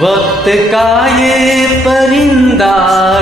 वक्त का ये परिंदा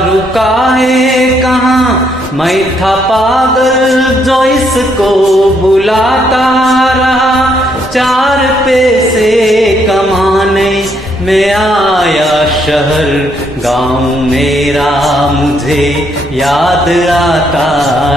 रुका है कहाँ? मैं था पागल जो इसको बुलाता रहा। चार पैसे कमाने में आया शहर। गाँव मेरा मुझे याद आता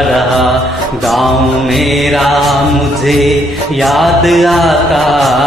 रहा। गाँव मेरा मुझे याद आता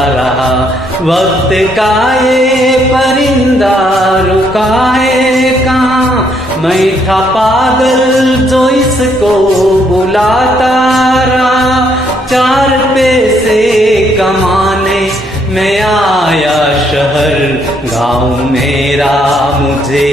रहा। वक्त का ये परिंदा रुका है कहाँ? मैं था पागल जो इसको बुलाता रहा। चार पैसे कमाने में आया शहर गाँव मेरा मुझे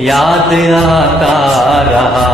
याद आता रहा।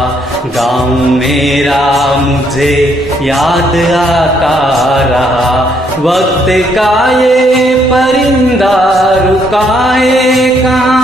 गाँव मेरा मुझे याद आता रहा। वक्त का ये परिंदा रुकाए कहाँ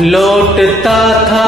लौटता था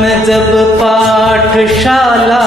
मैं जब पाठशाला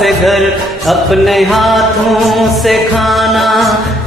से घर अपने हाथों से खाना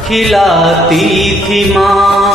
खिलाती थी माँ।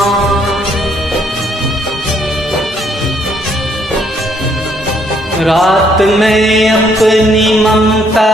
रात में अपनी ममता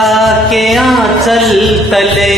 के आंचल तले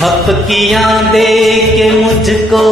थपकियाँ दे के मुझको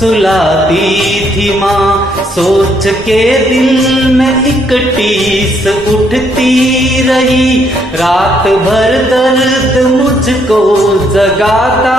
सुलाती थी माँ। सोच के दिल में एक टीस उठती रही। रात भर दर्द मुझको जगाता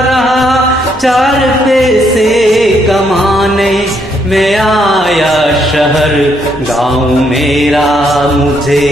रहा। चार पैसे कमाने में आया शहर। गाँव मेरा मुझे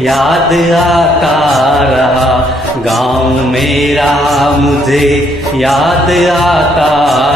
याद आता रहा। गाँव मेरा मुझे याद आता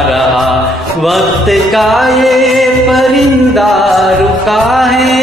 रहा। वक्त का ये परिंदा रुका है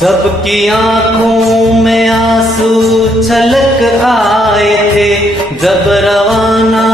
सबकी आँखों में आँसू छलक आए थे। जब रवाना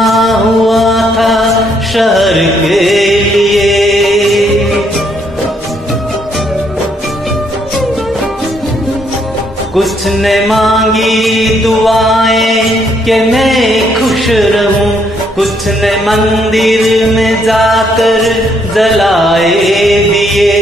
हुआ था शहर के लिए। कुछ ने मांगी दुआएँ कि मैं खुश रहूँ। कुछ ने मंदिर में जाकर जलाए दिए।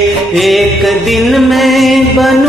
एक दिन में बनूँगा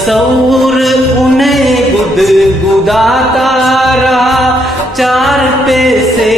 तस्वुर उन्हें गुद गुदाता रहा। चार पैसे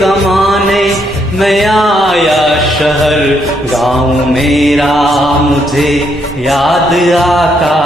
कमाने मैं आया शहर, गाँव मेरा मुझे याद आता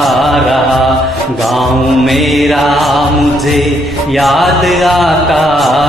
रहा। गाँव मेरा मुझे याद आता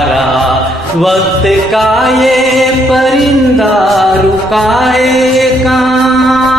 रहा। वक्त का ये परिंदा रुकाए कहाँ?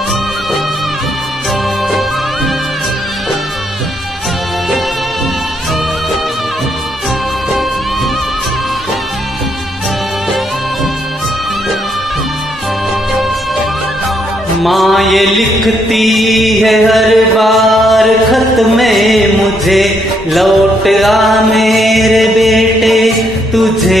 माँ ये लिखती है हर बार, खत में मुझे लौट आ मेरे बेटे, तुझे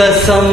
कसम।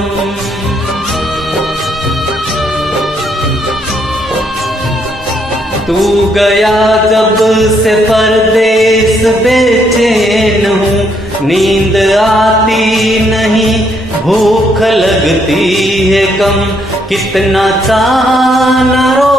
तू गया जब से परदेश बेचैन हूँ, नींद आती नहीं, भूख लगती है कम। कितना चाहना रो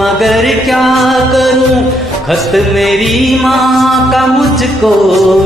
मगर क्या करूँ? खत मेरी माँ का मुझको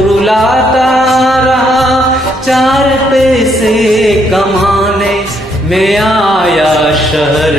रुलाता रहा। चार पैसे कमाने में आया शहर,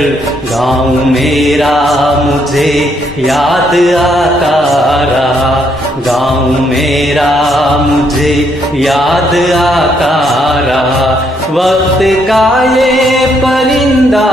गाँव मेरा मुझे याद आता रहा। गाँव मेरा मुझे याद आता वक्त का ये परिंदा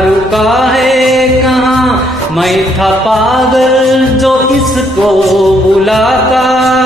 रुका है कहाँ? मैं था पागल जो इसको बुलाता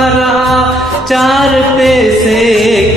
रहा। चार पैसे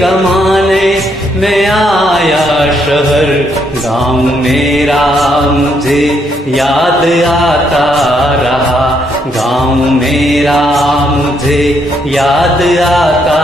कमाने मैं आया शहर। गाँव मेरा मुझे याद आता रहा। गाँव मेरा मुझे याद आता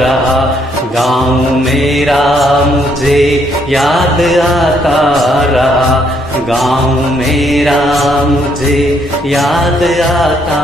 रहा। गाँव मेरा मुझे याद आता रहा। गाँव मेरा मुझे याद आता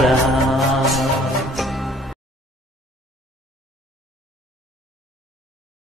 रहा।